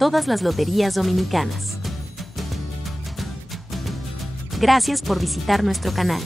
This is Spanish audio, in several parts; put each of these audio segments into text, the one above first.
todas las loterías dominicanas. Gracias por visitar nuestro canal.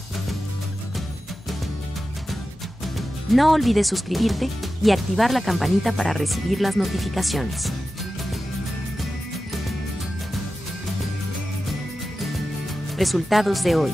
No olvides suscribirte y activar la campanita para recibir las notificaciones. Resultados de hoy.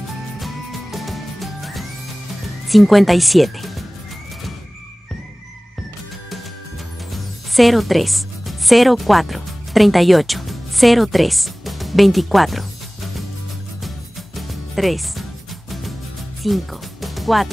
57 03 04 38 03 24 3 5 4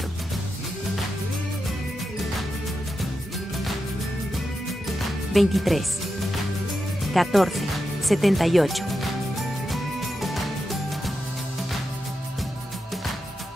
23 14 78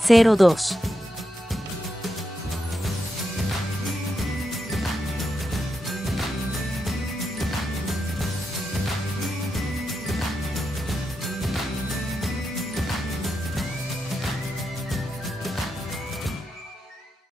02